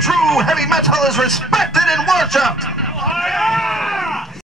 true heavy metal is respected and worshipped.